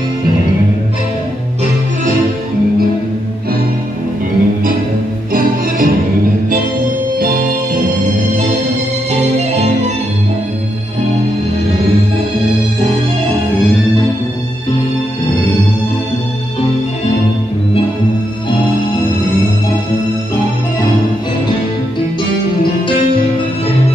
Amen.